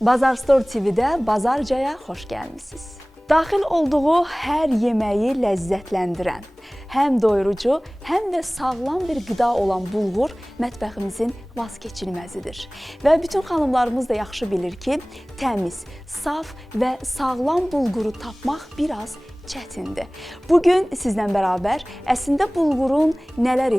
Bazar Store TV-də Bazarcaya xoş gəlmisiniz. Daxil olduğu hər yeməyi ləzzətləndirən, həm doyurucu, həm də sağlam bir qida olan bulğur mətbəximizin vazkeçilməzidir. Və bütün xanımlarımız da yaxşı bilir ki, təmiz, saf və sağlam bulğuru tapmaq biraz çətindir. Bu gün sizlə bərabər əslində bulğurun nələr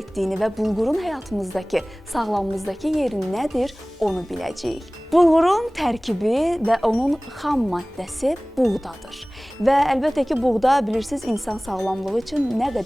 etdiyini və bulğurun həyatımızdakı, sağlamlığımızdakı yeri nədir, onu biləcəyik. Bulğurun tərkibi və onun xam maddəsi buğdadır. Və əlbəttə ki, buğda bilirsiniz insan sağlamlığı üçün nə qədər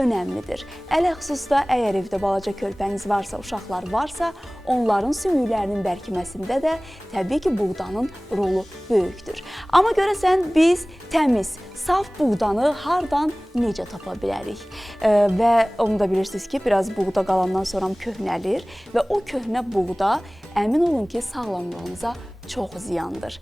önəmlidir. Ələxüsusda əgər evdə balaca körpəniz varsa, uşaqlar varsa, onların sümüklərinin bərkiməsində də təbii ki, buğdanın rolu böyükdür. Amma görəsən biz təmiz, saf buğdanı hardan necə tapa bilərik? E, və onu da bilirsiniz ki, biraz buğda qalandan sonra köhnəlir və o köhnə buğda əmin olun ki, sağlamlığınıza çox ziyandır.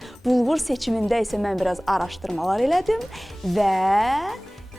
Bulğur seçimində isə mən biraz araşdırmalar elədim və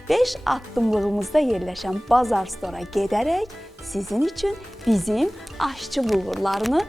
5 addımlığımızda yerləşən Bazar Store-a gedərək sizin üçün bizim aşçı bulğurlarını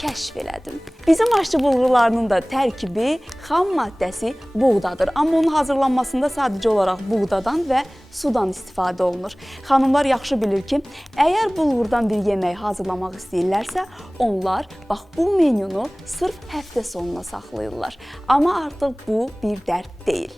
kəşf elədim. Bizim aşçı bulğurlarının da tərkibi, xam maddəsi buğdadır. Amma onun hazırlanmasında sadəcə olaraq buğdadan və sudan istifadə olunur. Xanımlar yaxşı bilir ki, əgər bulğurdan bir yemək hazırlamaq istəyirlərsə, onlar bax bu menyunu sırf həftə sonuna saxlayırlar. Amma artıq bu bir dərd deyil.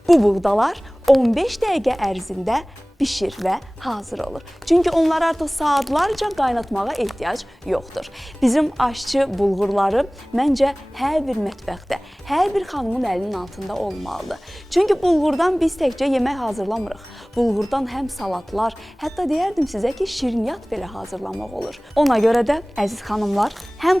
Bu buğdalar 15 dəqiqə ərzində bişir və hazır olur. Çünki onları artıq saatlarca qaynatmağa ehtiyac yoxdur. Bizim aşçı bulğurları məncə hər bir mətbəxdə, hər bir xanımın əlinin altında olmalıdır. Çünki bulğurdan biz təkcə yemək hazırlamırıq. Bulğurdan həm salatlar, hətta deyərdim sizə ki, şirniyyat belə hazırlamaq olur. Ona görə də əziz xanımlar, həm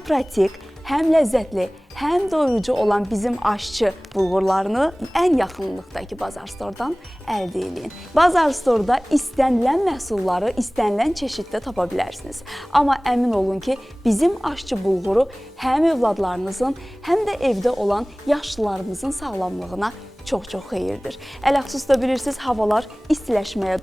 pratik, həm ləzzətli, həm doyurucu olan bizim aşçı bulğurlarını ən yaxınlıqdakı Bazar Store-dan əldə edin. Bazar Store-da istənilən məhsulları istənilən çeşiddə tapa bilərsiniz. Amma əmin olun ki, bizim aşçı bulğuru həm övladlarınızın, həm də evdə olan yaşlılarımızın sağlamlığına çox-çox xeyirdir. Ələxüsusda bilirsiniz, havalar istiləşməyə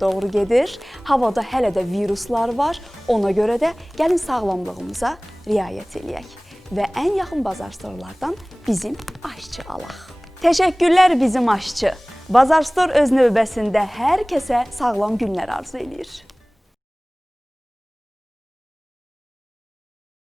doğru gedir. Havada hələ də viruslar var. Ona görə də gəlin sağlamlığımıza riayət eləyək və ən yaxın bazar storlardan bizim aşçı alaq. Təşəkkürlər bizim aşçı. Bazar Store öz növbəsində hər kəsə sağlam günlər arzu eləyir.